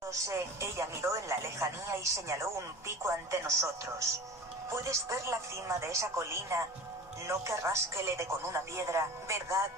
No sé, ella miró en la lejanía y señaló un pico ante nosotros. ¿Puedes ver la cima de esa colina? No querrás que le dé con una piedra, ¿verdad?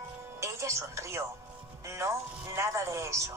Ella sonrió. No, nada de eso.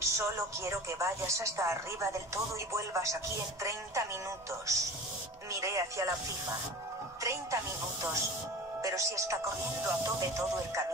Solo quiero que vayas hasta arriba del todo y vuelvas aquí en 30 minutos. Miré hacia la cima. 30 minutos. Pero si está corriendo a tope todo el camino de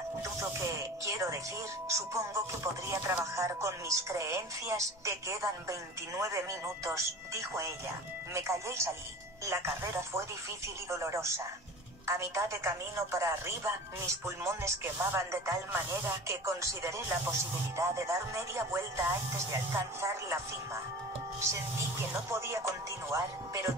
vuelta, dudo que, quiero decir, supongo que podría trabajar con mis creencias, te quedan 29 minutos, dijo ella. Me callé y salí. La carrera fue difícil y dolorosa. A mitad de camino para arriba, mis pulmones quemaban de tal manera que consideré la posibilidad de dar media vuelta antes de alcanzar la cima. Sentí que no podía continuar, pero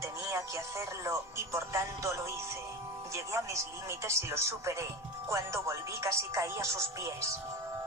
tenía que hacerlo, y por tanto lo hice. Llegué a mis límites y los superé. Cuando volví casi caí a sus pies.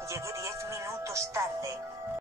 Llegué diez minutos tarde.